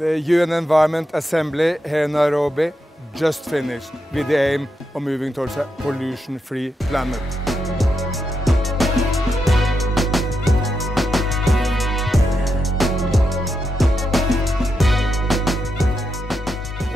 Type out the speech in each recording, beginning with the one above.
The UN Environment Assembly here in Nairobi just finished with the aim of moving towards a pollution-free planet.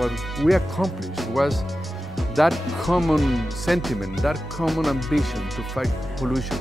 What we accomplished was that common sentiment, that common ambition to fight pollution.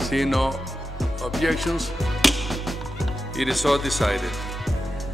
See no objections? It is so decided.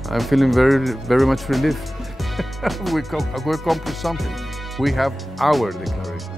I'm feeling very, very much relieved. we, we accomplished something. We have our declaration.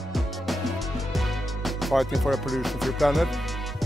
Fighting for a pollution-free planet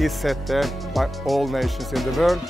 is set there by all nations in the world.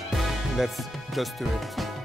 Let's just do it.